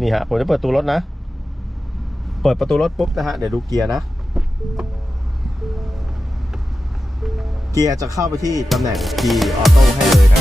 นี่ฮะผมจะเปิดประตูรถนะ เปิดประตูรถปุ๊บนะฮะเดี๋ยวดูเกียร์นะ เกียร์จะเข้าไปที่ตำแหน่ง G Auto ให้เลยนะ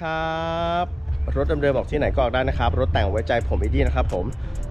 ครับสวัสดีครับ รถเดิมๆบอกที่ไหนก็ออกได้นะครับ รถแต่งไว้ใจผมเอ็ดดี้นะครับผม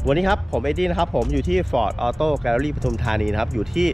วันนี้ครับผมเอ็ดดี้นะครับผมอยู่ที่ Ford Auto Gallery ปทุมธานีนะครับ อยู่ที่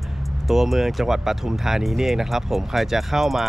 ตัวเมืองจังหวัดปทุมธานีนี่เองนะครับผม ใครจะเข้ามา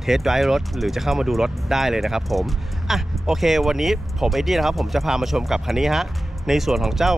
เทสไดร์รถ หรือจะเข้ามาดูรถได้เลยนะครับผม อะโอเค วันนี้ผมเอ็ดดี้นะครับผมจะพามาชมกับคันนี้ฮะ ในส่วนของเจ้า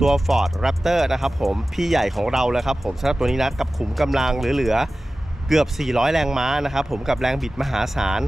ตัว Ford Raptor นะครับผม พี่ใหญ่ของเราเลยครับผมสำหรับตัวนี้นะกับขุมกำลังเหลือๆ เกือบ 400 แรงม้านะครับผมกับแรงบิดมหาศาล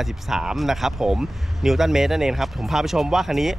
583 นะครับผมนิวตันเมตรนั่นเองครับ ผมพาไปชมว่าคันนี้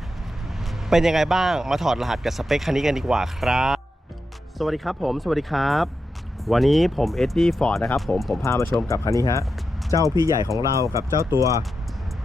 เป็นยังไงบ้างมาถอดรหัสกับสเปคคันนี้กันดีกว่าครับ สวัสดีครับผม สวัสดีครับ วันนี้ผมเอ็ดดี้ฟอร์ดนะครับผมผมพามาชมกับคันนี้ฮะเจ้าพี่ใหญ่ของเรากับเจ้าตัว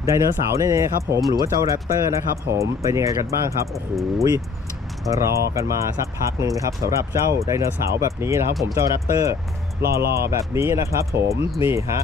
ไดโนเสาร์นั่นเองครับผมหรือว่าเจ้าแรปเตอร์นะครับผมเป็นยังไงกันบ้างครับ โอ้โหรอกันมาสักพักหนึ่งนะครับสำหรับเจ้าไดโนเสาร์แบบนี้นะครับผมเจ้าแรปเตอร์ รอๆแบบนี้นะครับผมนี่ฮะ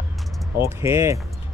โอเค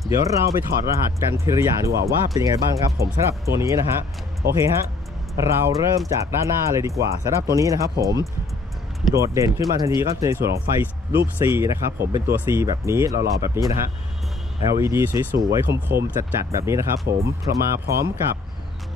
เดี๋ยวเราไปถอดรหัสกันทีละอย่างดีกว่าว่าเป็นยังไงบ้างครับ ผมสำหรับตัวนี้นะฮะโอเคฮะเราเริ่มจากด้านหน้าเลยดีกว่าสำหรับตัวนี้นะครับผมโดดเด่นขึ้นมาทันทีก็ในส่วนของไฟรูป C นะครับผมเป็นตัว C แบบนี้รอๆแบบนี้นะฮะ LED สวยๆคมๆจัดๆแบบนี้นะครับผมมาพร้อมกับ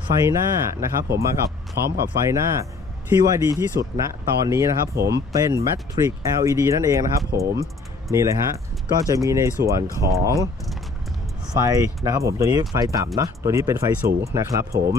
ไฟหน้านะครับผมมากับพร้อมกับไฟหน้า ที่ว่าดีที่สุดณตอนนี้นะครับผมเป็น Matrix LED นั่นเองนะครับผมนี่เลยฮะก็จะมีในส่วนของไฟนะครับผมตัวนี้ไฟต่ำนะตัวนี้เป็นไฟสูงนะครับผม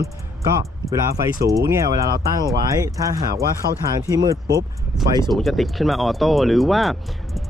ก็เวลาไฟสูงเนี่ยเวลาเราตั้งไว้ ถ้าหากว่าเข้าทางที่มืดปุ๊บ ไฟสูงจะติดขึ้นมาออโต้หรือว่า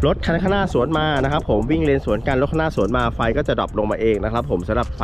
รถคันข้างหน้าสวนมานะครับผมวิ่งเลนสวนกันรถข้างหน้าสวนมาไฟก็จะดรอปลงมาเองนะครับผมสำหรับไฟ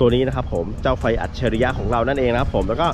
ตัวนี้นะครับผมเจ้าไฟอัจฉริยะของเรานั่นเองนะครับผมแล้วก็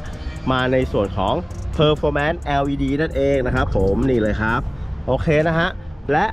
มาในส่วนของ performance LED นั่นเองนะครับ ผมนี่เลยครับ โอเคนะฮะ และ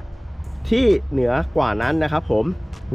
ที่เหนือกว่านั้นนะครับผม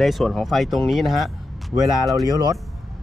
ในส่วนของไฟตรงนี้นะฮะ เวลาเราเลี้ยวรถ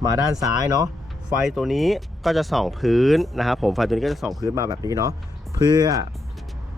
มาด้านซ้ายเนาะไฟตัวนี้ก็จะส่องพื้นนะครับผมไฟตัวนี้ก็จะส่องพื้นมาแบบนี้เนาะเพื่อ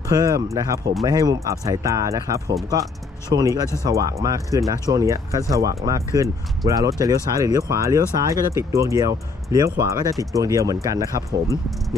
เพิ่มนะครับผมไม่ให้มุมอับสายตานะครับผมก็ช่วงนี้ก็จะสว่างมากขึ้นนะ ช่วงนี้ก็สว่างมากขึ้น เวลารถจะเลี้ยวซ้ายหรือเลี้ยวขวาเลี้ยวซ้ายก็จะติดดวงเดียวเลี้ยวขวาก็จะติดดวงเดียวเหมือนกันนะครับผม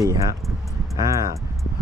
นี่ฮะอ่า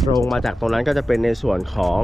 ลงมาจากตรงนั้นก็จะเป็นในส่วนของ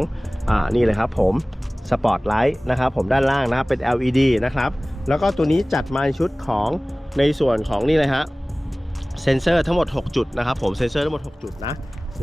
อ่านี่เลยครับผมสปอตไลท์นะครับผมด้านล่างนะครับเป็น LED นะครับแล้วก็ตัวนี้จัดมาในชุดของในส่วนของนี่เลยฮะเซนเซอร์ทั้งหมด 6 จุดนะครับผมเซนเซอร์ทั้งหมด 6 จุดนะ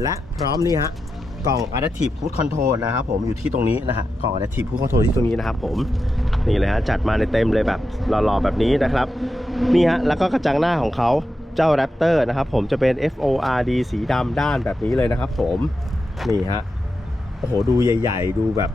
และพร้อมนี่ฮะ กล่อง Adaptive Cruise Control นะครับผมอยู่ที่ตรงนี้นะฮะกล่อง Adaptive Cruise Control ที่ตรงนี้นะครับผมนี่เลยฮะจัดมาในเต็มเลยแบบหล่อๆแบบนี้นะครับนี่ฮะแล้วก็กระจังหน้าของเขาเจ้า Raptor นะครับผมจะเป็น FORD สีดำด้านแบบนี้เลยนะครับผมนี่ฮะโอ้โหดูใหญ่ ๆ ดูแบบ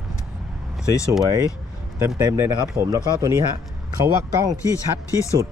สวยๆเต็มๆเลยนะครับผมแล้วก็ตัวนี้ฮะเขาว่ากล้องที่ชัดที่สุด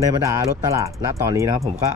ในบรรดารถตลาดณตอนนี้นะครับผมก็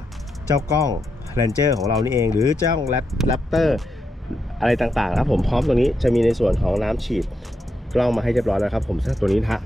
เจ้ากล้อง Ranger ของเรานี่เอง หรือเจ้า Raptor อะไรต่างๆนะครับผมพร้อมตรงนี้จะมีในส่วนของน้ำฉีดกล้องมาให้เรียบร้อยแล้วครับผมสำหรับตัวนี้นะฮะ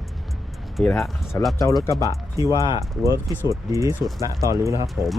นี่นะฮะสำหรับเจ้ารถกระบะที่ว่าเวิร์กที่สุดดีที่สุดณตอนนี้นะครับผม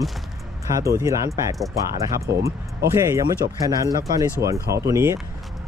ค่าตัวที่ล้านแปดกว่าๆนะครับผมโอเค ยังไม่จบแค่นั้น แล้วก็ในส่วนของตัวนี้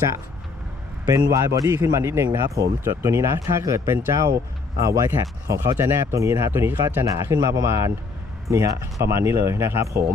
จะเป็นวายบอดี้ขึ้นมานิดนึงนะครับผมจดตัวนี้นะ ถ้าเกิดเป็นเจ้าวายแท็กของเขาจะแนบตรงนี้นะฮะตัวนี้ก็จะหนาขึ้นมาประมาณนี่ฮะประมาณนี้เลยนะครับผม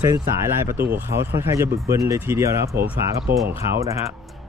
เส้นสายลายประตูของเขาค่อนข้างจะบึกบึนเลยทีเดียวนะครับ ผมฝากระโปรงของเขานะฮะ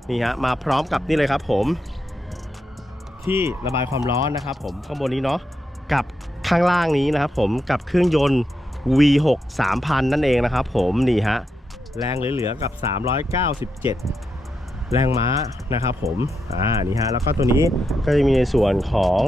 นี่ฮะมาพร้อมกับนี่เลยครับ ผม ที่ระบายความร้อนนะครับ ผมข้างบนนี้เนาะกับข้างล่างนี้นะครับ ผมกับเครื่องยนต์ V6 3000 นั่นเองนะครับ ผมนี่ฮะแรงเหลือๆกับ 397 แรงม้านะครับผมอ่านี่ฮะแล้วก็ตัวนี้ก็จะมีในส่วนของ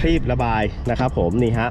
ครีบระบายนะครับผมนี่ฮะ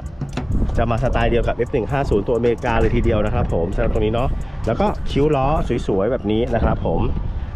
จะมาสไตล์เดียวกับ F150 ตัวอเมริกาเลยทีเดียวนะครับผมสำหรับตรงนี้เนาะแล้วก็คิ้วล้อสวยๆแบบนี้นะครับผม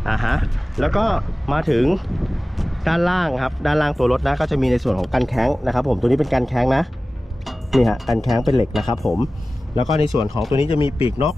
อ่าฮะแล้วก็มาถึงด้านล่างครับด้านล่างตัวรถนะก็จะมีในส่วนของกันแข้งนะครับผมตัวนี้เป็นกันแข้งนะนี่ฮะกันแข้งเป็นเหล็กนะครับผมแล้วก็ในส่วนของตัวนี้จะมีปีกนก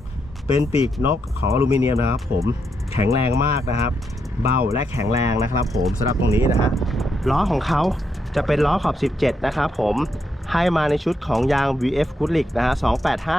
เป็นปีกนกของอลูมิเนียมนะครับผมแข็งแรงมากนะครับ เบาและแข็งแรงนะครับ ผมสำหรับตรงนี้นะฮะล้อของเขาจะเป็นล้อขอบ 17 นะครับผมให้มาในชุดของยาง VF Goodrich นะฮะ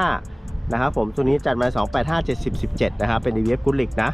285 นะครับผมตัวนี้จัดมา 285 70 17 นะครับเป็น VF Goodrich นะ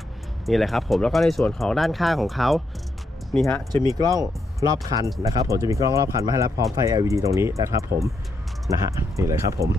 นี่เลยครับผมแล้วก็ในส่วนของด้านข้างของเขานี่ฮะจะมีกล้องรอบคันนะครับ ผมจะมีกล้องรอบคันมาให้แล้วพร้อมไฟ LED ตรงนี้นะครับ ผมนะฮะนี่เลยครับผม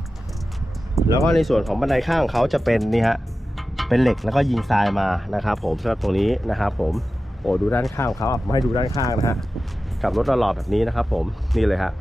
แล้วก็ในส่วนของบันไดข้างเขาจะเป็นนี่ฮะเป็นเหล็กแล้วก็ยิงทรายมานะครับ ผมสำหรับตรงนี้นะครับผมโอ้ดูด้านข้างเขาอะผมให้ดูด้านข้างนะฮะกับรถหล่อๆแบบนี้นะครับ ผมนี่เลยฮะ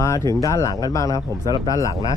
มาถึงด้านหลังกันบ้างนะครับ ผมสำหรับด้านหลังนะ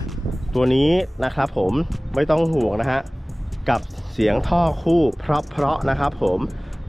ตัวนี้นะครับผมไม่ต้องห่วงนะฮะกับเสียงท่อคู่เพราะๆนะครับ ผม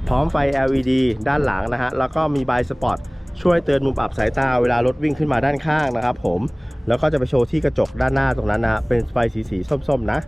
พร้อมไฟ LED ด้านหลังนะฮะแล้วก็มีบายสปอตช่วยเตือนมุมอับสายตาเวลารถวิ่งขึ้นมาด้านข้างนะครับ ผม แล้วก็จะไปโชว์ที่กระจกด้านหน้าตรงนั้นนะเป็นไฟสีสีส้มๆนะ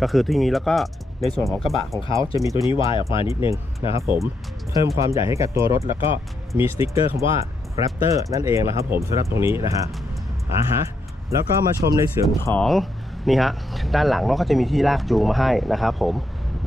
ก็คือที่นี้แล้วก็ในส่วนของกระบะของเขาจะมีตัวนี้วายออกมานิดนึงนะครับผมเพิ่มความใหญ่ให้กับตัวรถ แล้วก็มีสติ๊กเกอร์คำว่า Raptor นั่นเองนะครับผมสำหรับตรงนี้นะฮะอ่าฮะแล้วก็มาชมในส่วนของนี่ฮะด้านหลังเนาะก็จะมีที่ลากจูงมาให้นะครับผม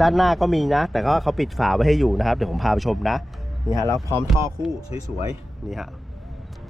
ด้านหน้าก็มีนะ แต่ก็เขาปิดฝาไว้ให้อยู่นะครับเดี๋ยวผมพาไปชมนะนี่ฮะแล้วพร้อมท่อคู่สวยๆนี่ฮะ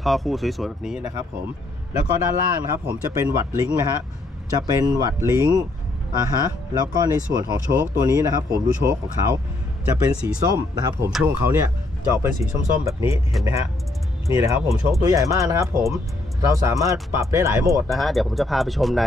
ท่อคู่สวยๆแบบนี้นะครับผม แล้วก็ด้านล่างนะครับ ผมจะเป็นวัดลิงก์นะฮะจะเป็นวัดลิงก์อ่าฮะแล้วก็ในส่วนของโชคตัวนี้นะครับ ผมดูโชคของเขาจะเป็นสีส้มนะครับ ผมโชคของเขาเนี่ยจะออกเป็นสีส้มๆแบบนี้เห็นไหมฮะนี่เลยครับผมโชคตัวใหญ่มากนะครับ ผมเราสามารถปรับได้หลายโหมดนะฮะเดี๋ยวผมจะพาไปชมใน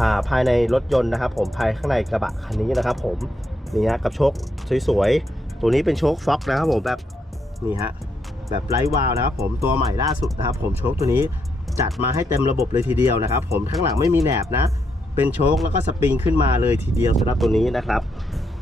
อ่าภายในรถยนต์นะครับ ผมภายข้างในกระบะคันนี้นะครับ ผมนี่ฮะกับโชคสวยๆตัวนี้เป็นโชคฟ็อกนะครับ ผมแบบนี่ฮะแบบไร้วาวนะครับ ผมตัวใหม่ล่าสุดนะครับ ผมโชคตัวนี้ จัดมาให้เต็มระบบเลยทีเดียวนะครับ ผมข้างหลังไม่มีแหนบนะ เป็นโชคแล้วก็สปริงขึ้นมาเลยทีเดียวสำหรับตัวนี้นะครับ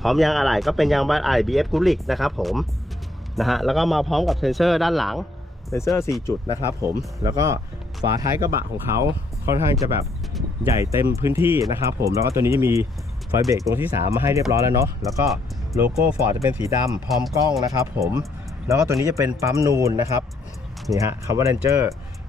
พร้อมยางอะไหล่ก็เป็นยางบ้านอะไหล่ BF g o o d r i c นะครับผมนะฮะแล้วก็มาพร้อมกับเซนเซอร์ด้านหลังเซนเซอร์ 4 จุดนะครับผมแล้วก็ฝาท้ายกระบะของเขาค่อนข้างจะแบบใหญ่เต็มพื้นที่นะครับผมแล้วก็ตัวนี้จะมีไฟเบรกตรงที่ 3 มาให้เรียบร้อยแล้วเนาะแล้วก็โลโก้ฟอร์ดจะเป็นสีดำพร้อมกล้องนะครับผมแล้วก็ตัวนี้จะเป็นปั๊มนูนนะครับนี่ฮะคำว่า Ranger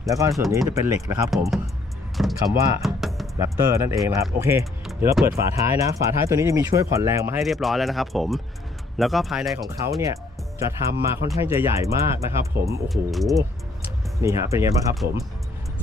แล้วก็ส่วนนี้จะเป็นเหล็กนะครับผมคำว่า Raptor นั่นเองนะครับโอเคเดี๋ยวเราเปิดฝาท้ายนะ ฝาท้ายตัวนี้จะมีช่วยผ่อนแรงมาให้เรียบร้อยแล้วนะครับ ผมแล้วก็ภายในของเขาเนี่ยจะทำมาค่อนข้างจะใหญ่มากนะครับ ผมโอ้โหนี่ฮะเป็นไงบ้างครับ ผม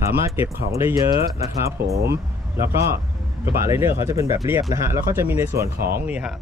สามารถเก็บของได้เยอะนะครับ ผมแล้วก็กระบะไรเดอร์เขาจะเป็นแบบเรียบนะฮะแล้วก็จะมีในส่วนของนี่ฮะ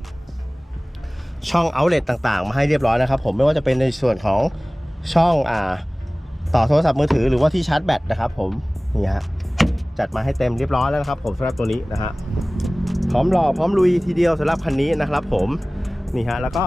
ช่องเอาเล t ต่างๆ มาให้เรียบร้อยนะครับ ผมไม่ว่าจะเป็นในส่วนของช่องอ่า ต่อโทรศัพท์มือถือหรือว่าที่ชาร์จแบตนะครับผมนี่ฮะจัดมาให้เต็มเรียบร้อยแล้วนะครับ ผมสำหรับตัวนี้นะฮะพร้อมรอพร้อมลุยทีเดียวสำหรับคันนี้นะครับ ผมนี่ฮะแล้วก็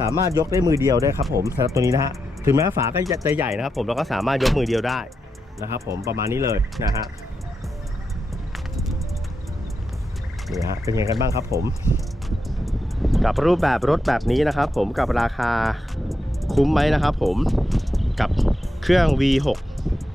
สามารถยกได้มือเดียวได้ครับผมสำหรับตัวนี้นะฮะถึงแม้ฝาก็จะใหญ่นะครับ ผมเราก็สามารถยกมือเดียวได้นะครับ ผมประมาณนี้เลยนะฮะนี่ฮะเป็นไงกันบ้างครับ ผม กับรูปแบบรถแบบนี้นะครับ ผมกับราคาคุ้มไหมนะครับ ผม กับเครื่อง V6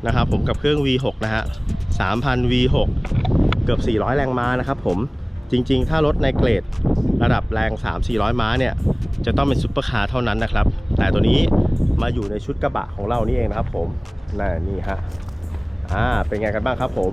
นะครับผมกับเครื่อง V6 นะฮะ3,000 V6 เกือบ 400 แรงม้านะครับผมจริง ๆ ถ้ารถในเกรดระดับแรง 3-400 ม้าเนี่ย จะต้องเป็นซุปเปอร์คาร์เท่านั้นนะครับ แต่ตัวนี้มาอยู่ในชุดกระบะของเรานี่เองนะครับผมน่นี่ฮะอ่าเป็นไงกันบ้างครับผม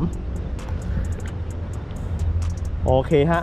โอเคฮะ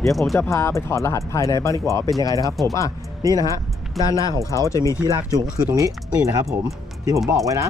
เดี๋ยวผมจะพาไปถอดรหัสภายในบ้างดีกว่าว่าเป็นยังไงนะครับผม อะ นี่นะฮะ ด้านหน้าของเขาจะมีที่ลากจูงก็คือตรงนี้นี่นะครับผมที่ผมบอกไว้นะ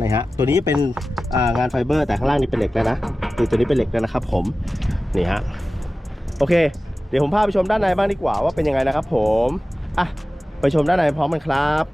นี่ฮะตัวนี้เป็นงานไฟเบอร์แต่ข้างล่างนี่เป็นเหล็กแล้วนะคือตัวนี้เป็นเหล็กแล้วนะครับผมนี่ฮะโอเค เดี๋ยวผมพาไปชมด้านในบ้างดีกว่าว่าเป็นยังไงนะครับผมอะไปชมด้านในพร้อมกันครับ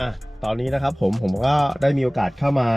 อะตอนนี้นะครับผมผมก็ได้มีโอกาสเข้ามา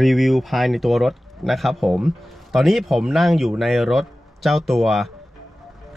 รีวิวภายในตัวรถนะครับผมตอนนี้ผมนั่งอยู่ในรถเจ้าตัว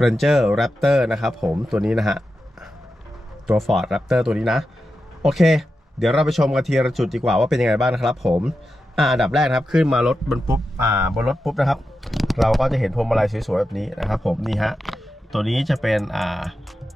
Ranger Raptor นะครับผมตัวนี้นะฮะ ตัว Ford Raptor ตัวนี้นะ โอเค เดี๋ยวเราไปชมกันทีละจุดดีกว่าว่าเป็นยังไงบ้างนะครับผมอ่าอันดับแรกครับขึ้นมารถบนปุ๊บอ่าบนรถปุ๊บนะครับ เราก็จะเห็นพวงมาลัยสวยๆแบบนี้นะครับผมนี่ฮะตัวนี้จะเป็นอ่า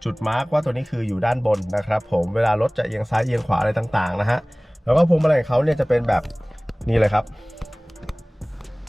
จุดมาร์กว่าตัวนี้คืออยู่ด้านบนนะครับผมเวลารถจะเอียงซ้ายเอียงขวาอะไรต่างๆนะฮะแล้วก็พวงมาลัยของเขาเนี่ยจะเป็นแบบนี่เลยครับ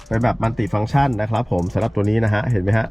เป็นแบบมัลติฟังก์ชันนะครับผมสำหรับตัวนี้นะฮะเห็นไหมฮะ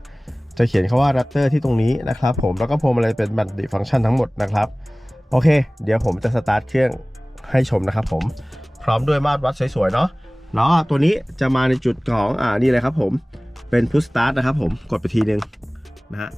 จะเขียนคาว่า Raptor ที่ตรงนี้นะครับผมแล้วก็พวงมาลัยเป็นมัลติฟังก์ชันทั้งหมดนะครับ โอเค เดี๋ยวผมจะสตาร์ทเครื่องให้ชมนะครับผมพร้อมด้วยมาตรวัดสวยๆเนาะล้อตัวนี้จะมาในจุดของอ่านี่เลยครับผมเป็นพุชสตาร์ทนะครับผมกดไปทีนึงนะฮะ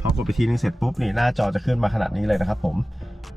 พอกดไปทีนึงเสร็จปุ๊บนี่หน้าจอจะขึ้นมาขนาดนี้เลยนะครับผม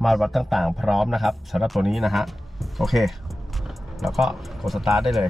มาตรวัดต่างๆ พร้อมนะครับสำหรับตัวนี้นะฮะโอเค แล้วก็กดสตาร์ทได้เลย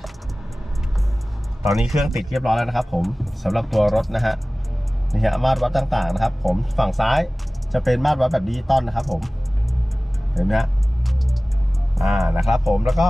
ตอนนี้เครื่องติดเรียบร้อยแล้วนะครับ ผมสำหรับตัวรถนะฮะนี่ฮะมาตรวัดต่างๆนะครับ ผมฝั่งซ้ายจะเป็นมาตรวัดแบบดิจิตอลนะครับ ผม เห็นไหมฮะอ่านะครับ ผมแล้วก็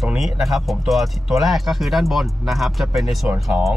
ตรงนี้นะครับ ผมตัวตัวแรกก็คือด้านบนนะครับ จะเป็นในส่วนของ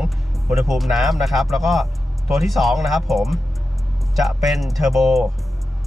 อุณหภูมิน้ำนะครับ แล้วก็ตัวที่สองนะครับ ผมจะเป็นเทอร์โบ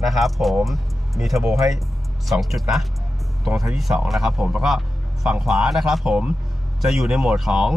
นะครับ ผมมีเทอร์โบให้ 2 จุดนะ ตรงท้ายที่ 2 นะครับ ผมแล้วก็ฝั่งขวานะครับ ผมจะอยู่ในโหมดของ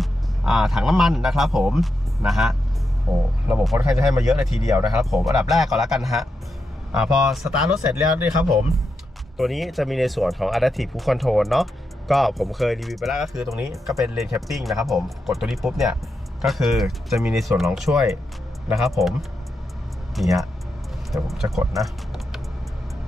ถังน้ำมันนะครับผมนะฮะโอ้ระบบค่อนข้างจะให้มาเยอะเลยทีเดียวนะครับ ผมอันดับแรกก่อนล้วกันฮะอาพอสตาร์ทรถเสร็จแล้วนี่ครับผม ตัวนี้จะมีในส่วนของ Adaptive Cruise Control เนาะก็ผมเคยรีวิวไปแล้วก็คือตรงนี้ก็เป็น Lane Capping นะครับผมกดตัวนี้ปุ๊บเนี่ยก็คือจะมีในส่วนของช่วยนะครับผมนี่ฮะเดี๋ยวผมจะกดนะ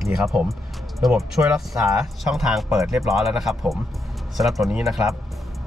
นี่ครับผม ระบบช่วยรักษาช่องทางเปิดเรียบร้อยแล้วนะครับผมสำหรับตัวนี้นะครับ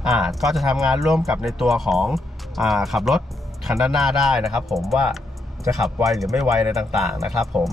อ่าก็จะทำงานร่วมกับในตัวของอ่าขับรถคันด้านหน้าได้นะครับผมว่าจะขับไวหรือไม่ไวอะไรต่างๆนะครับผม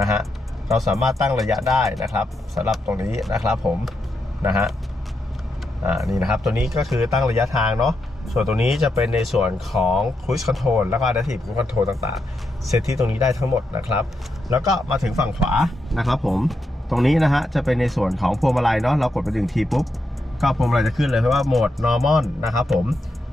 นะฮะเราสามารถตั้งระยะได้นะครับสำหรับตรงนี้นะครับผมนะฮะอ่านี่นะครับตัวนี้ก็คือตั้งระยะทางเนาะส่วนตัวนี้จะเป็นในส่วนของ Cruise Control แล้วก็ Adaptive Cruise Control ต่างๆ เซตที่ตรงนี้ได้ทั้งหมดนะครับ แล้วก็มาถึงฝั่งขวานะครับผมตรงนี้นะฮะจะเป็นในส่วนของพวงมาลัยเนาะเรากดไปดึงทีปุ๊บ ก็พวงมาลัยจะขึ้นเลยเพราะว่าโหมด normal นะครับผม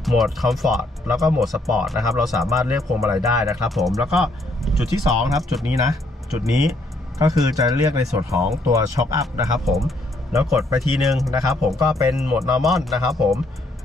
โหมด comfort แล้วก็โหมด sport นะครับเราสามารถเลือกพวงมาลัยได้นะครับผมแล้วก็จุดที่2ครับจุดนี้นะ จุดนี้ก็คือจะเรียกในส่วนของตัว shock up นะครับผมแล้วกดไปทีนึงนะครับผมก็เป็นโหมด normal นะครับผม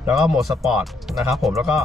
แล้วก็โหมด sport นะครับผมแล้วก็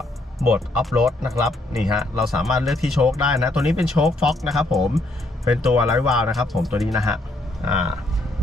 โหมด off road นะครับนี่ฮะเราสามารถเลือกที่โชคได้นะ ตัวนี้เป็นโชคฟ็อกนะครับผมเป็นตัวไลท์วาลนะครับผมตัวนี้นะฮะอ่า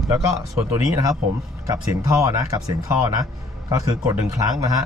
แล้วก็ส่วนตัวนี้นะครับผมกับเสียงท่อนะกับเสียงท่อนะ ก็คือกดหนึ่งครั้งนะฮะ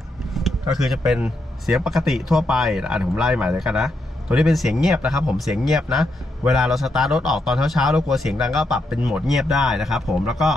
ก็คือจะเป็นเสียงปกติทั่วไปอะเดี๋ยวผมไล่ใหม่เลยกันนะตัวนี้เป็นเสียงเงียบนะครับ ผมเสียงเงียบนะ เวลาเราสตาร์ทรถออกตอนเช้าๆเรากลัวเสียงดังก็ปรับเป็นโหมดเงียบได้นะครับผมแล้วก็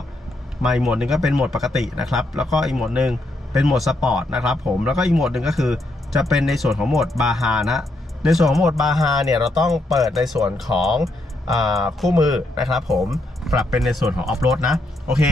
มาอีกโหมดหนึ่งก็เป็นโหมดปกตินะครับ แล้วก็อีกโหมดหนึ่งเป็นโหมดสปอร์ตนะครับผมแล้วก็อีกโหมดหนึ่งก็คือจะเป็นในส่วนของโหมดบาฮานะในส่วนของโหมดบาฮาเนี่ยเราต้องเปิดในส่วนของอคู่มือนะครับผม ปรับเป็นในส่วนของออฟโรดนะ โอเค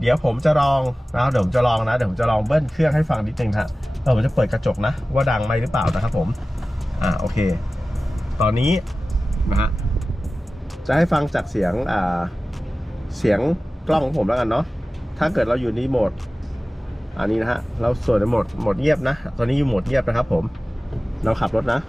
เดี๋ยวผมจะลองนะเดี๋ยวผมจะลองนะ เดี๋ยวผมจะลองเบิ้ลเครื่องให้ฟังนิดนึงฮะแล้วผมจะเปิดกระจกนะ ว่าดังไหมหรือเปล่านะครับผม อ่าโอเค ตอนนี้นะฮะจะให้ฟังจากเสียงอ่าเสียงกล้องของผมแล้วกันเนาะถ้าเกิดเราอยู่ในโหมด อันนี้นะฮะเราส่วนในโหมดโหมดเงียบนะ ตอนนี้อยู่โหมดเงียบนะครับ ผม เราขับรถนะ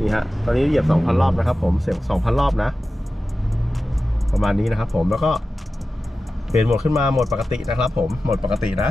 นี่ฮะตอนนี้เหยียบ2,000รอบนะครับ ผมเสียง2,000รอบนะ ประมาณนี้นะครับ ผมแล้วก็เปลี่ยนโหมดขึ้นมาโหมดปกตินะครับ ผมโหมดปกตินะ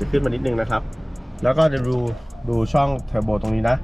จะขึ้นมานิดนึงนะครับ แล้วก็จะดูดูช่องเทอร์โบตรงนี้นะ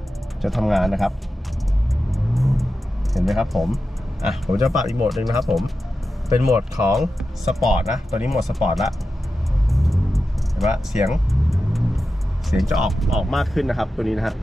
จะทำงานนะครับ เห็นไหมครับผม อะ ผมจะปรับอีกโหมดหนึ่งนะครับผม เป็นโหมดของสปอร์ตนะ ตัวนี้โหมดสปอร์ตละ เห็นว่าเสียง เสียงจะออกออกมากขึ้นนะครับ ตัวนี้นะฮะ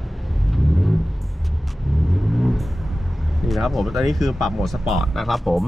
นี่นะครับผมตอนนี้คือปรับโหมดสปอร์ตนะครับผม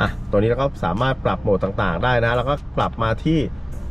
อะตัวนี้เราก็สามารถปรับโหมดต่างๆ ได้นะแล้วก็กลับมาที่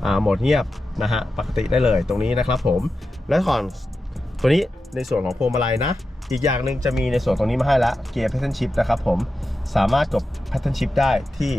อ่าโหมดเงียบนะฮะปกติได้เลยตรงนี้นะครับผมและก่อนตัวนี้ในส่วนของพวงมาลัยนะ อีกอย่างหนึ่งจะมีในส่วนตรงนี้มาให้ล้วเกียร์ pattern shift นะครับผมสามารถกด pattern shift ได้ที่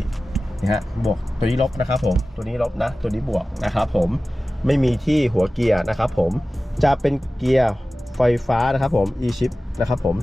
นี่ฮะบวกตัวนี้ลบนะครับผมตัวนี้ลบนะ ตัวนี้บวกนะครับผมไม่มีที่หัวเกียร์นะครับผมจะเป็นเกียร์ไฟฟ้านะครับผม e shift นะครับผม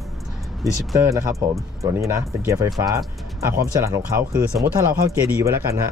e shifter นะครับผมตัวนี้นะเป็นเกียร์ไฟฟ้าอะความฉลาดของเขาคือ สมมุติถ้าเราเข้าเกียร์ดีไว้แล้วกันฮะ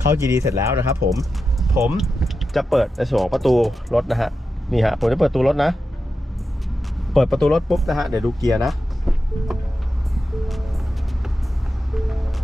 เข้าเกียร์ดีเสร็จแล้วนะครับผมผมจะเปิดในส่วนของประตูรถนะฮะนี่ฮะผมจะเปิดประตูรถนะ เปิดประตูรถปุ๊บนะฮะเดี๋ยวดูเกียร์นะ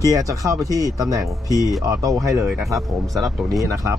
เกียร์จะเข้าไปที่ตำแหน่ง P Auto ให้เลยนะครับ ผมสำหรับตัวนี้นะครับ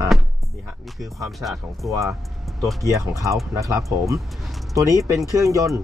อ่านี่ฮะนี่คือความฉลาดของตัวตัวเกียร์ของเขานะครับ ผมตัวนี้เป็นเครื่องยนต์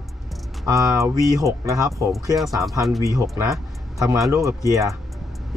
V6 นะครับผมเครื่อง 3,000 V6 นะทำงานร่วมกับเกียร์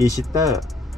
e-shitter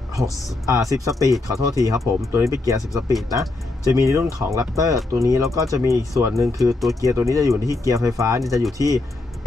6อ่า10 สปีดขอโทษทีครับผม ตัวนี้เป็นเกียร์ 10 สปีดนะ จะมีในรุ่นของ Raptor ตัวนี้แล้วก็จะมีอีกส่วนหนึ่งคือตัวเกียร์ตัวนี้จะอยู่ที่เกียร์ไฟฟ้านี่จะอยู่ที่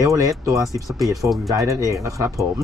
e v e r e s t ตัว 10 Speed 4 Wheel Drive นั่นเองนะครับผม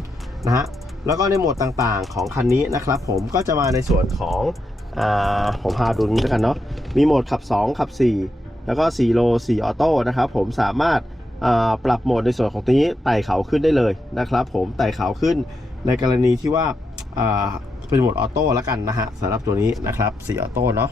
นะฮะแล้วก็ในโหมดต่างๆของคันนี้นะครับผมก็จะมาในส่วนของอ่าผมพาดูนี้แล้วกันเนาะมีโหมดขับ 2 ขับ 4 แล้วก็4โล4ออโต้นะครับผมสามารถ ปรับโหมดในส่วนของตัวนี้ไต่เขาขึ้นได้เลยนะครับ ผมไต่เขาขึ้นในกรณีที่ว่าเป็นโหมดออโต้แล้วกันนะฮะสำหรับตัวนี้นะครับ4ออโต้เนาะ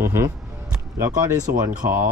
อือฮึแล้วก็ในส่วนของ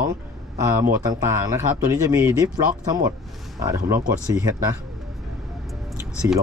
อโหมดต่างๆนะครับ ตัวนี้จะมีดิฟล็อกทั้งหมดเดี๋ยวผมลองกด 4H นะ4โล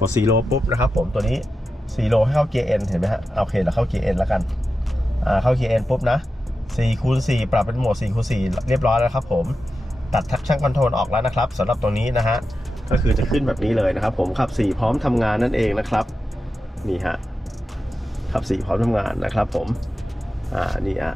กด4โลปุ๊บนะครับผมตัวนี้4โลให้เข้าเกียร์เห็นไหมฮะโอเคเราเข้าเกียร์ N แล้วกันเข้าเกียร์ N ปุ๊บนะ4คูณ4ปรับเป็นโหมด4คูณ4เรียบร้อยแล้วครับผม ตัดทักชั่นคอนโทรลออกแล้วนะครับสำหรับตัวนี้นะฮะก็คือจะขึ้นแบบนี้เลยนะครับ ผมขับ 4 พร้อมทำงานนั่นเองนะครับนี่ฮะขับ 4 พร้อมทำงานนะครับ ผมอ่านี่ฮะ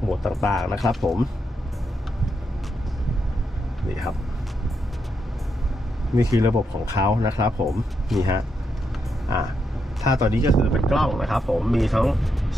โหมดต่างๆนะครับ ผมนี่ครับ นี่คือระบบของเขานะครับ ผมนี่ฮะอ่าถ้าตอนนี้ก็คือเป็นกล้องนะครับ ผมมีทั้ง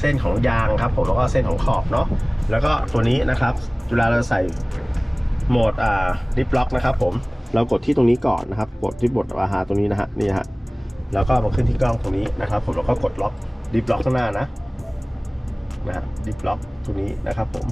เส้นของยางครับ ผมแล้วก็เส้นของขอบเนาะแล้วก็ตัวนี้นะครับเวลาเราใส่ โหมดอ่าดิฟล็อกนะครับผมเรากดที่ตรงนี้ก่อนนะครับ กดที่บทอาหารตรงนี้นะฮะนี่ฮะแล้วก็มาขึ้นที่กล้องตรงนี้นะครับ ผมแล้วก็กดล็อกดิฟล็อกข้างหน้านะนะฮะดิฟล็อกตรงนี้นะครับ ผม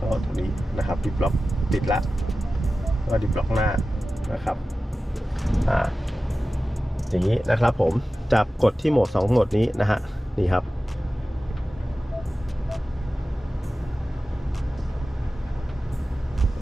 ก็ตรงนี้นะครับดิฟล็อกติดละแล้วก็ดิบล็อกหน้านะครับอ่าอย่างนี้นะครับผมจับกดที่โหมด 2 โหมดนี้นะฮะนี่ครับ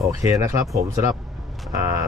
โอเคนะครับผมสำหรับ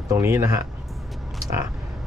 ตรงนี้นะฮะอ่า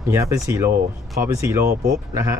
นี่ฮะเป็น4โล พอเป็น4โลปุ๊บนะฮะ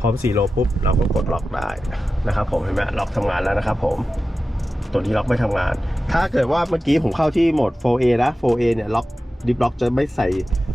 พอเป็น4โลปุ๊บเราก็กดล็อกได้นะครับผมเห็นไหมล็อกทำงานแล้วนะครับผมตัวนี้ล็อกไม่ทำงาน ถ้าเกิดว่าเมื่อกี้ผมเข้าที่โหมด 4A นะ 4A เนี่ยล็อกดิฟล็อกจะไม่ใส่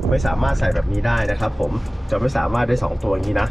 ไม่สามารถใส่แบบนี้ได้นะครับผมจะไม่สามารถได้ 2 ตัวอย่างนี้นะ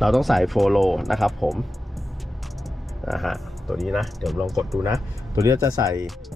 เราต้องใส่4โลนะครับผมนะฮะ ตัวนี้นะ เดี๋ยวลองกดดูนะ ตัวนี้จะใส่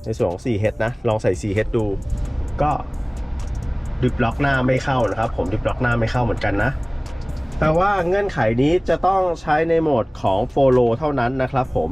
ในส่วนของ 4H นะ ลองใส่ 4H ดู ก็ดิฟล็อกหน้าไม่เข้านะครับ ผมดิฟล็อกหน้าไม่เข้าเหมือนกันนะแต่ว่าเงื่อนไขนี้จะต้องใช้ในโหมดของโฟโลเท่านั้นนะครับ ผม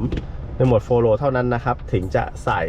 ในโหมดโฟโลเท่านั้นนะครับ ถึงจะใส่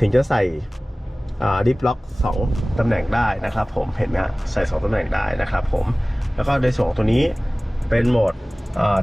ถึงจะใส่ดิฟล็อก2ตำแหน่งได้นะครับ ผมเห็นไหมฮะใส่ 2ตำแหน่งได้นะครับ ผมแล้วก็ในส่วนของตัวนี้เป็นโหมด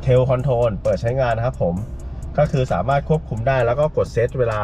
เทลคอนโทรลเปิดใช้งานนะครับ ผม ก็คือสามารถควบคุมได้แล้วก็กดเซตเวลา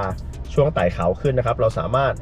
ช่วงไต่เขาขึ้นนะครับ เราสามารถ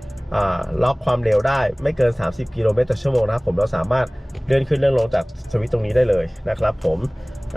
ล็อกความเร็วได้ไม่เกิน 30 กิโลเมตรต่อชั่วโมงนะครับผมเราสามารถเลื่อนขึ้นเลื่อนลงจากสวิตช์ตรงนี้ได้เลยนะครับผม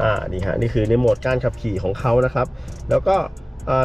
อ่านี่ฮะนี่คือในโหมดการขับขี่ของเขานะครับ แล้วก็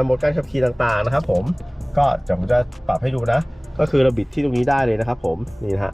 โหมดการขับขี่ต่างๆนะครับ ผมก็เดี๋ยวผมจะปรับให้ดูนะ ก็คือเราบิดที่ตรงนี้ได้เลยนะครับ ผมนี่นะฮะ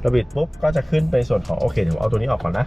เราบิดปุ๊บก็จะขึ้นไปส่วนของโอเคเดี๋ยวผมเอาตัวนี้ออกก่อนนะ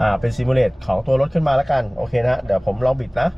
อ่าเป็นซิมูเลตของตัวรถขึ้นมาแล้วกันโอเคนะเดี๋ยวผมลองบิดนะ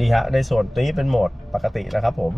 ดีฮะ ในส่วนตัวนี้เป็นโหมดปกตินะครับผม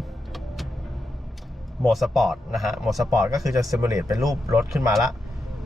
โหมดสปอร์ตนะฮะ โหมดสปอร์ตก็คือจะซิมูเลตเป็นรูปรถขึ้นมาละ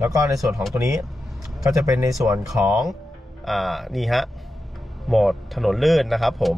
แล้วก็ในส่วนของตัวนี้ก็จะเป็นในส่วนของ อ่า นี่ฮะ โหมดถนนลื่นนะครับผม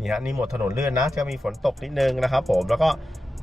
นี่ฮะ นี่โหมดถนนลื่นนะ จะมีฝนตกนิดนึงนะครับผม แล้วก็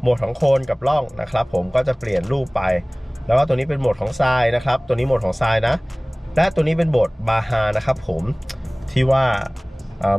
โหมดของโคลนกับล่องนะครับ ผม ก็จะเปลี่ยนรูปไป แล้วก็ตัวนี้เป็นโหมดของทรายนะครับ ตัวนี้โหมดของทรายนะ และตัวนี้เป็นโหมดบาฮานะครับผม ที่ว่า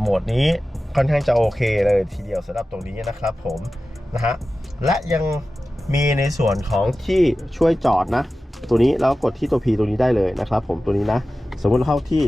โหมดนี้ค่อนข้างจะโอเคเลยทีเดียวสำหรับตรงนี้นะครับผมนะฮะและยังมีในส่วนของที่ช่วยจอดนะ ตัวนี้แล้วกดที่ตัว P ตัวนี้ได้เลยนะครับ ผมตัวนี้นะ สมมติเราเข้าที่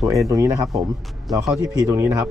ตัว N ตรงนี้นะครับ ผมเราเข้าที่ P ตรงนี้นะครับ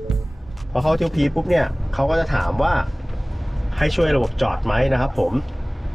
พอเข้าที่ P ปุ๊บเนี่ยเขาก็จะถามว่าให้ช่วยระบบจอดไหมนะครับ ผม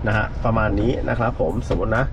นะฮะประมาณนี้นะครับ ผมสมมตินะ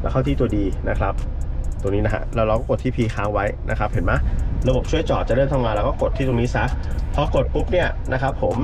เราเข้าที่ตัว D นะครับ ตัวนี้นะฮะแล้วเราก็กดที่ P ค้างไว้นะครับ เห็นไหมระบบช่วยจอดจะเริ่มทำงานเราก็กดที่ตรงนี้ซะพอกดปุ๊บเนี่ยนะครับ ผม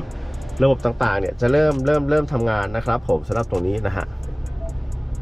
ระบบต่างๆ เนี่ยจะเริ่มเริ่มเริ่มทำงานนะครับ ผมสำหรับตรงนี้นะฮะ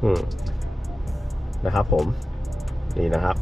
อืมนะครับ ผมนี่นะครับ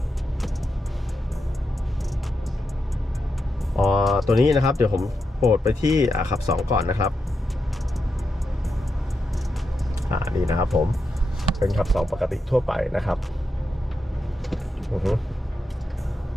อ๋อตัวนี้นะครับ เดี๋ยวผมโปรดไปที่ขับ 2 ก่อนนะครับอ่านี่นะครับผมเป็นขับ 2 ปกติทั่วไปนะครับ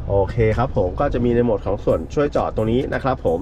โอเคครับผมก็จะมีในโหมดของส่วนช่วยจอดตรงนี้นะครับ ผม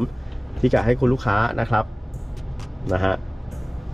ที่จะให้คุณลูกค้านะครับนะฮะ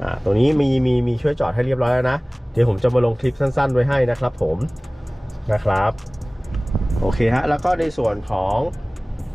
อ่าตัวนี้มีมีมีช่วยจอดให้เรียบร้อยแล้วนะ เดี๋ยวผมจะมาลงคลิปสั้น ๆ ไว้ให้นะครับ ผมนะครับ โอเคฮะแล้วก็ในส่วนของ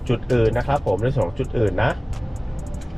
จุดอื่นนะครับ ผมในส่วนของจุดอื่นนะ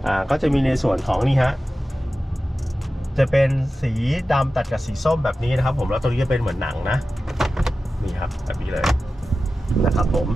อ่าก็จะมีในส่วนของนี่ฮะจะเป็นสีดำตัดกับสีส้มแบบนี้นะครับ ผมแล้วตัวนี้จะเป็นเหมือนหนังนะ นี่ครับแบบนี้เลยนะครับผม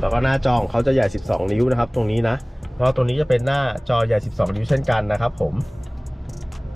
แล้วก็หน้าจอของเขาจะใหญ่ 12 นิ้วนะครับ ตรงนี้นะแล้วตรงนี้จะเป็นหน้าจอใหญ่ 12 นิ้วเช่นกันนะครับ ผม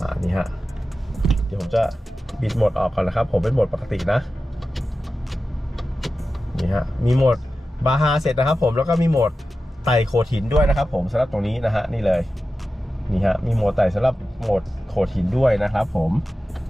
อ่านี่ฮะเดี๋ยวผมจะบิดโหมดออกก่อนนะครับ ผมเป็นโหมดปกตินะนี่ฮะมีโหมดบาฮาเสร็จนะครับ ผมแล้วก็มีโหมดไต่โขดหินด้วยนะครับ ผมสำหรับตรงนี้นะฮะนี่เลยนี่ฮะมีโหมดไต่สำหรับโหมดโขดหินด้วยนะครับ ผม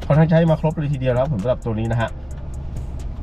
ค่อนข้างจะให้มาครบเลยทีเดียวนะครับผมสำหรับตัวนี้นะฮะ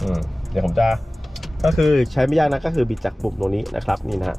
อืมเดี๋ยวผมจะก็คือใช้ไม่ยากนะก็คือบิดจากปุ่มตรงนี้นะครับนี่นะฮะ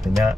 เห็นไหมฮะ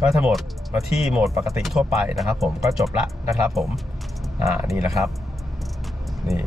ก็ทั้งหมดมาที่โหมดปกติทั่วไปนะครับ ผมก็จบละนะครับ ผมอ่านี่นะครับนี่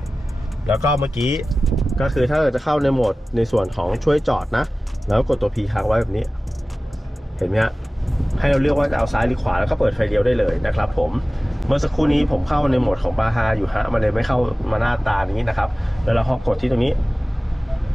แล้วก็เมื่อกี้ก็คือถ้าเราจะเข้าในโหมดในส่วนของช่วยจอดนะ แล้วกดตัว P ค้างไว้แบบนี้ เห็นไหมฮะให้เราเลือกว่าจะเอาซ้ายหรือขวาแล้วก็เปิดไฟเลี้ยวได้เลยนะครับ ผม เมื่อสักครู่นี้ผมเข้าในโหมดของบาฮาอยู่ฮะมันเลยไม่เข้ามาหน้าตานี้นะครับ แล้วเราพอกดที่ตรงนี้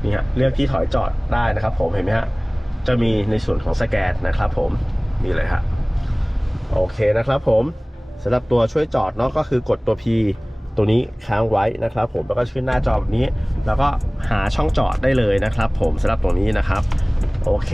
นี่ฮะเลือกที่ถอยจอดได้นะครับ ผมเห็นไหมฮะจะมีในส่วนของสแกนนะครับ ผมนี่เลยฮะโอเคนะครับ ผมสำหรับตัวช่วยจอดเนาะก็คือกดตัว P ตัวนี้ค้างไว้นะครับ ผมแล้วก็ขึ้นหน้าจอแบบนี้ แล้วก็หาช่องจอดได้เลยนะครับ ผมสำหรับตรงนี้นะครับ โอเค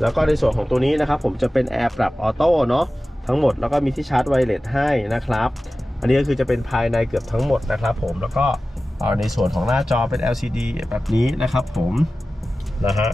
แล้วก็ในส่วนของตัวนี้นะครับ ผมจะเป็นแอร์ปรับออโต้เนาะ ทั้งหมดแล้วก็มีที่ชาร์จไวเลสให้นะครับ อันนี้ก็คือจะเป็นภายในเกือบทั้งหมดนะครับ ผมแล้วก็ในส่วนของหน้าจอเป็น LCD แบบนี้นะครับ ผมนะฮะ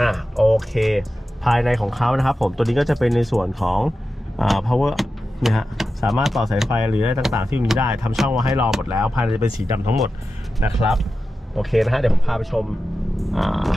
อะโอเค ภายในของเขานะครับ ผมตัวนี้ก็จะเป็นในส่วนของอ่า power เนี่ยฮะสามารถต่อสายไฟหรืออะไรต่างๆ ที่ตรงนี้ได้ทำช่องมาให้รอหมดแล้ว ภายในจะเป็นสีดำทั้งหมดนะครับ โอเคนะฮะเดี๋ยวผมพาไปชมอ่า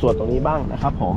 ส่วนตรงนี้บ้างนะครับผม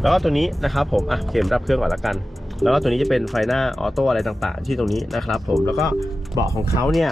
แล้วก็ตัวนี้นะครับผมอะเข็มรับเครื่องก่อนละกัน แล้วก็ตัวนี้จะเป็นไฟหน้าออโต้อะไรต่างๆ ที่ตรงนี้นะครับผมแล้วก็เบาะของเขาเนี่ย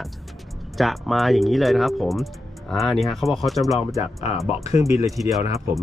จะมาอย่างนี้เลยนะครับผมอ่านี่ฮะเขาบอกเขาจำลองมาจากเบาะเครื่องบินเลยทีเดียวนะครับ ผม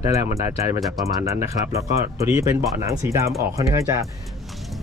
ได้แรงบันดาลใจมาจากประมาณนั้นนะครับ แล้วก็ตัวนี้เป็นเบาะหนังสีดำออกค่อนข้างจะ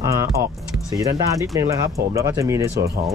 อ่าออกสีด้านๆนิดนึงนะครับ ผมแล้วก็จะมีในส่วนของ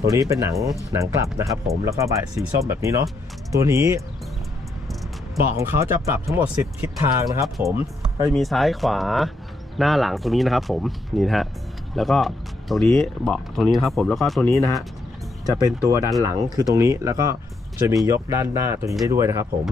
ตัวนี้เป็นหนังหนังกลับนะครับ ผมแล้วก็ใบสีส้มแบบนี้เนาะตัวนี้ เบาะของเขาจะปรับทั้งหมด 10 ทิศทางนะครับ ผมก็จะมีซ้ายขวาหน้าหลังตรงนี้นะครับ ผมนี่นะฮะแล้วก็ตรงนี้เบาะตรงนี้นะครับ ผมแล้วก็ตัวนี้นะฮะจะเป็นตัวดันหลังคือตรงนี้ แล้วก็จะมียกด้านหน้าตัวนี้ได้ด้วยนะครับ ผม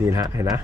นี่นะฮะเห็นนะ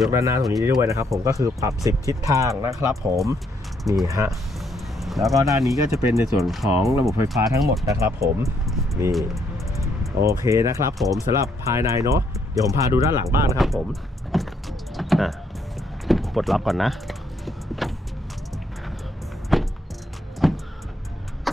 ยกด้านหน้าตรงนี้ได้ด้วยนะครับ ผมก็คือปรับ 10 ทิศทางนะครับ ผมนี่ฮะแล้วก็ด้านนี้ก็จะเป็นในส่วนของระบบไฟฟ้าทั้งหมดนะครับ ผมนี่โอเคนะครับ ผมสำหรับภายในเนาะ เดี๋ยวผมพาดูด้านหลังบ้างนะครับ ผมอะปลดล็อกก่อนนะ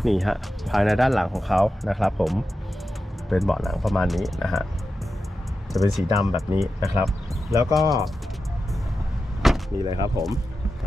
นี่ฮะภายในด้านหลังของเขานะครับ ผมเป็นเบาะหนังประมาณนี้นะฮะจะเป็นสีดำแบบนี้นะครับ แล้วก็นี่เลยครับผม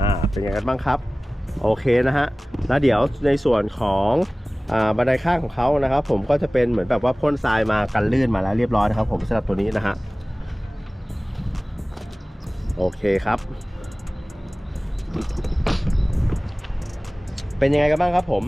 อ่าเป็นไงกันบ้างครับ โอเคนะฮะแล้วเดี๋ยวในส่วนของ บันไดข้างของเขานะครับ ผมก็จะเป็นเหมือนแบบว่าพ่นทรายมากันลื่นมาแล้วเรียบร้อยนะครับ ผมสำหรับตัวนี้นะฮะโอเคครับ เป็นยังไงกันบ้างครับผม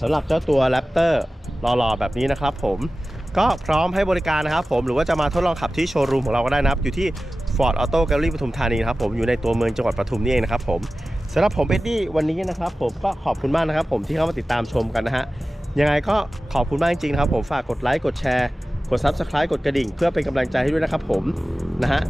สำหรับเจ้าตัว Raptor หล่อๆแบบนี้นะครับ ผมก็พร้อมให้บริการนะครับ ผมหรือว่าจะมาทดลองขับที่โชว์รูมของเราก็ได้นะครับ อยู่ที่ Ford Auto Gallery ปทุมธานีนะครับผมอยู่ในตัวเมืองจังหวัดปทุมนี่เองนะครับผมสำหรับผมเอ็ดดี้วันนี้นะครับ ผมก็ขอบคุณมากนะครับ ผมที่เข้ามาติดตามชมกันนะฮะ ยังไงก็ขอบคุณมากจริงๆนะครับผมฝากกดไลค์กดแชร์กด Subscribe กดกระดิ่ง เพื่อเป็นกำลังใจให้ด้วยนะครับผมนะฮะ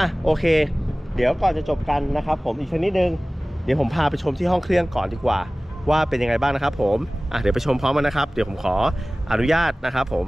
อะโอเค เดี๋ยวก่อนจะจบกันนะครับผมอีกชนิดนึงเดี๋ยวผมพาไปชมที่ห้องเครื่องก่อนดีกว่า ว่าเป็นยังไงบ้างนะครับผมอะเดี๋ยวไปชมพร้อมกันนะครับ เดี๋ยวผมขออนุญาตนะครับผม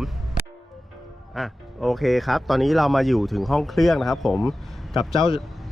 อะโอเคครับ ตอนนี้เรามาอยู่ถึงห้องเครื่องนะครับผมกับเจ้า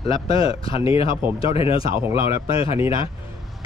แรปเตอร์คันนี้นะครับผมเจ้าไดโนเสาร์ของเราแรปเตอร์คันนี้นะ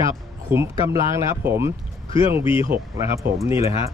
กับขุมกำลังนะครับผม เครื่อง V6 นะครับผมนี่เลยฮะ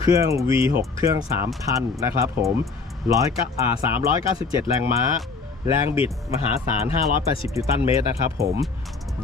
เครื่อง V6 เครื่อง 3,000 นะครับผมร้อยอ่า397 แรงม้า แรงบิดมหาศาล 580นิวตันเมตรนะครับผม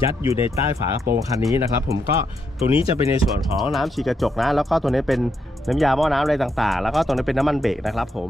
ยัดอยู่ในใต้ฝากระโปรงคันนี้นะครับผมก็ตรงนี้จะเป็นในส่วนของน้ำฉีดกระจกนะ แล้วก็ตัวนี้เป็นน้ำยาหม้อน้ำอะไรต่างๆ แล้วก็ตรงนี้เป็นน้ำมันเบรกนะครับผม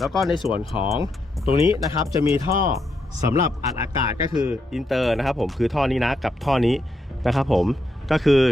แล้วก็ในส่วนของตรงนี้นะครับจะมีท่อสำหรับอัดอากาศก็คืออินเตอร์นะครับผมคือท่อนี้นะกับท่อนี้นะครับผมก็คือ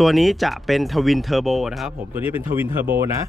ตัวนี้จะเป็นทวินเทอร์โบนะครับผมตัวนี้เป็นทวินเทอร์โบนะ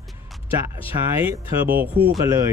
จะใช้เทอร์โบคู่กันเลย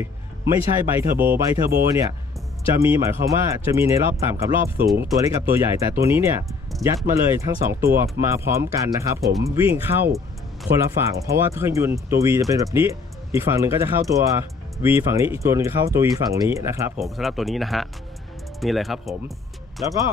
ไม่ใช่ไบเทอร์โบไบเทอร์โบเนี่ยจะมีหมายความว่าจะมีในรอบต่ำกับรอบสูง ตัวเล็กกับตัวใหญ่ แต่ตัวนี้เนี่ยยัดมาเลยทั้ง 2 ตัวมาพร้อมกันนะครับผมวิ่งเข้าคนละฝั่ง เพราะว่าเครื่องยนต์ตัว V จะเป็นแบบนี้ อีกฝั่งหนึ่งก็จะเข้าตัว V ฝั่งนี้อีกตัวหนึงจะเข้าตัว V ฝั่งนี้นะครับผมสำหรับตัวนี้นะฮะนี่เลยครับผม แล้วก็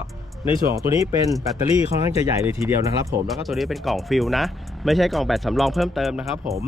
ในส่วนของตัวนี้เป็นแบตเตอรี่ค่อนข้างจะใหญ่เลยทีเดียวนะครับ ผมแล้วก็ตัวนี้เป็นกล่องฟิลนะ ไม่ใช่กล่องแบตสำรองเพิ่มเติมนะครับผม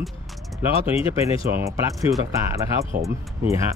แล้วก็ตัวนี้จะเป็นในส่วนของปลั๊กฟิลต่างๆนะครับ ผมนี่ฮะ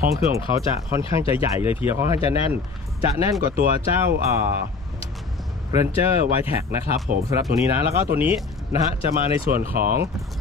ห้องเครื่องของเขาจะค่อนข้างจะใหญ่เลยทีเดียวค่อนข้างจะแน่น จะแน่นกว่าตัวเจ้าเอ่อ Ranger y t e c นะครับผมสำหรับตัวนี้นะแล้วก็ตัวนี้นะฮะจะมาในส่วนของ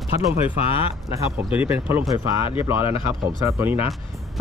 พัดลมไฟฟ้านะครับผมตัวนี้เป็นพัดลมไฟฟ้าเรียบร้อยแล้วนะครับผมสำหรับตัวนี้นะ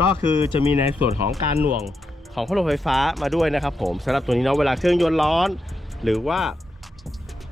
ก็คือจะมีในส่วนของการหน่วง ของพัดลมไฟฟ้ามาด้วยนะครับผมสำหรับตัวนี้เนาะเวลาเครื่องยนต์ร้อน หรือว่า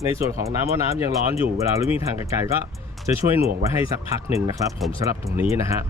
ในส่วนของน้ำว่าน้ำยังร้อนอยู่เวลาเราวิ่งทางไกลๆก็จะช่วยหน่วงไว้ให้สักพักหนึ่งนะครับ ผมสำหรับตรงนี้นะฮะ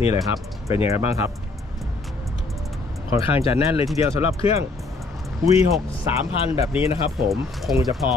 นี่เลยครับ เป็นยังไงบ้างครับ ค่อนข้างจะแน่นเลยทีเดียวสำหรับเครื่อง V6 3000 แบบนี้นะครับ ผมคงจะพอ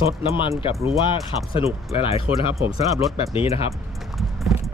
ซดน้ำมันกับรู้ว่าขับสนุกหลาย ๆ คนนะครับ ผมสำหรับรถแบบนี้นะครับ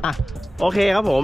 อะโอเคครับผม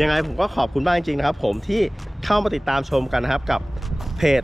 ยังไงผมก็ขอบคุณมากจริงๆนะครับ ผมที่เข้ามาติดตามชมกันนะครับ กับเพจ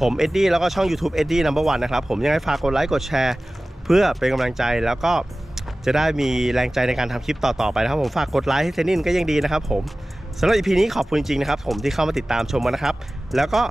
ผมเอ็ดดี้แล้วก็ช่อง YouTube เอ็ดดี้นัมเบอร์วันนะครับ ผมยังไงฝากกดไลค์กดแชร์ เพื่อเป็นกำลังใจแล้วก็จะได้มีแรงใจในการทำคลิปต่อๆไปนะครับ ผมฝากกดไลค์ให้เทนนินก็ยังดีนะครับ ผมสำหรับ EP นี้ขอบคุณจริงๆนะครับ ผมที่เข้ามาติดตามชมมานะครับ แล้วก็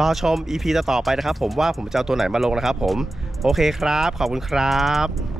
รอชม EP ต่อๆไปนะครับ ผมว่าผมจะเอาตัวไหนมาลงนะครับ ผมโอเคครับ ขอบคุณครับ